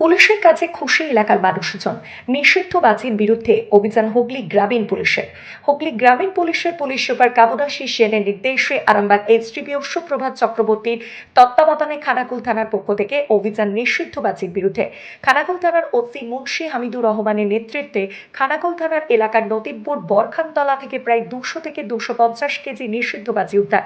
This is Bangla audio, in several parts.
পুলিশের কাছে খুশি এলাকার মানুষজন। নিষিদ্ধ বাজির বিরুদ্ধে অভিযান হুগলি গ্রামীণ পুলিশের। হুগলি গ্রামীণ পুলিশের পুলিশ সুপার কাবুনাশী সেনের নির্দেশে আরামবাগ এসডিপিও সুপ্রভাত চক্রবর্তীর তত্ত্বাবধানে খানাকুল থানার পক্ষ থেকে অভিযান নিষিদ্ধ বাজির বিরুদ্ধে। খানাকুল থানার ওসি মুন্সি হামিদুর রহমানের নেতৃত্বে খানাকুল থানার এলাকার নদীপুর বরখানতলা থেকে প্রায় দুশো থেকে দুশো পঞ্চাশ কেজি নিষিদ্ধ বাজি উদ্ধার।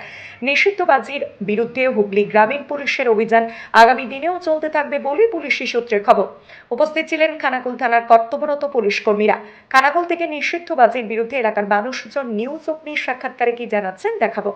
নিষিদ্ধ বাজির বিরুদ্ধে হুগলি গ্রামীণ পুলিশের অভিযান আগামী দিনেও চলতে থাকবে বলে পুলিশি সূত্রের খবর। উপস্থিত ছিলেন খানাকুল থানার কর্তব্যরত পুলিশ কর্মীরা। খানাকুল থেকে নিষিদ্ধ বাজির বিরুদ্ধে এলাকার মানুষজন নিউজ অগ্নির সাক্ষাৎকারে কি জানাচ্ছেন, দেখাবো।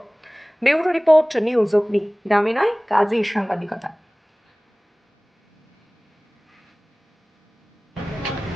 ব্যুরো রিপোর্ট, নিউজ অগ্নি। গ্রামে নয় কাজী সাংবাদিকতা।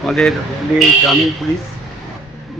আমাদের হুগলি গ্রামীণ পুলিশ,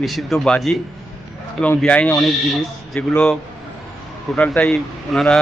নিষিদ্ধ বাজি এবং বেআইনি অনেক জিনিস, যেগুলো টোটালটাই ওনারা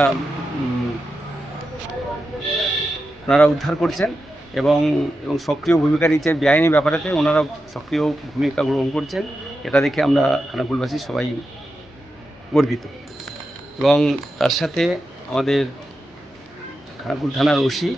ওনারা উদ্ধার করছেন। এবং এবং সক্রিয় ভূমিকা নিচ্ছেন বেআইনি ব্যাপারেতে ওনারা সক্রিয় ভূমিকা গ্রহণ করছেন। এটা দেখে আমরা খানাকুলবাসী সবাই গর্বিত। এবং তার সাথে আমাদের খানাকুল থানার ওসি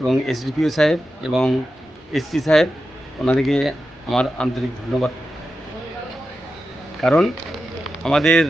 এবং এসডিপিও সাহেব এবং এসপি সাহেব, ওনাদেরকে আমার আন্তরিক ধন্যবাদ। কারণ আমাদের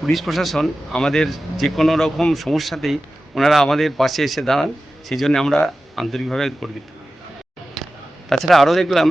পুলিশ প্রশাসন আমাদের যে কোনো রকম সমস্যাতেই ওনারা আমাদের পাশে এসে দাঁড়ান, সেই জন্য আমরা আন্তরিকভাবে গর্বিত। তাছাড়া আরও দেখলাম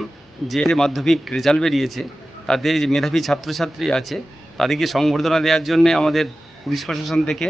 যে যে মাধ্যমিক রেজাল্ট বেরিয়েছে তাতে যে মেধাবী ছাত্রছাত্রী আছে তাদেরকে সংবর্ধনা দেওয়ার জন্য আমাদের পুলিশ প্রশাসন থেকে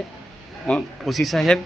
ওসি সাহেব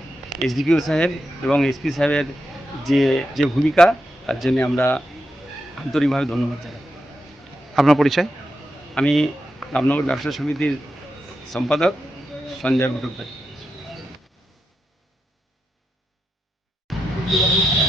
এসডিপিও সাহেব এবং এসপি সাহেবের যে যে ভূমিকা তার জন্য আমরা আন্তরিকভাবে ধন্যবাদ জানাই। আপনার পরিচয়? আমি রামনগর ব্যবসা সমিতির সম্পাদক সঞ্জয় মুখোপাধ্যায়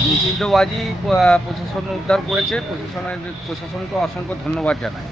নিষিদ্ধবাজি প- প্রশাসন উদ্ধার করেছে। প্রশাসনের প্রশাসনকে অসংখ্য ধন্যবাদ জানাই।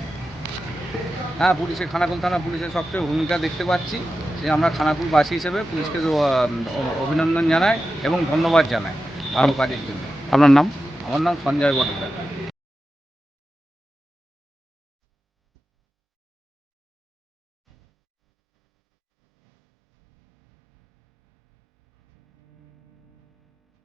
হ্যাঁ পুলিশের খানাকুল থানা পুলিশের সবচেয়ে ভূমিকা দেখতে পাচ্ছি। সে আমরা খানাকুলবাসী হিসেবে পুলিশকে অভিনন্দন জানাই এবং ধন্যবাদ জানাই। ভালো কাজের জন্য। আপনার নাম? আমার নাম Sanjay Battopadhyay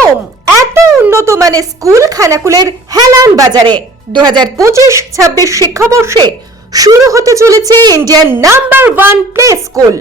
প্রথম এত উন্নত মানের স্কুল খানাকুলের হেলান বাজারে। দু হাজার পঁচিশ, ছাব্বিশ শিক্ষাবর্ষে শুরু হতে চলেছে ইন্ডিয়ার number one play school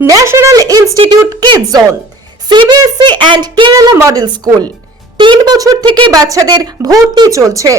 national institute kid zone CBSE and Kerala model school তিন বছর থেকে বাচ্চাদের ভর্তি চলছে।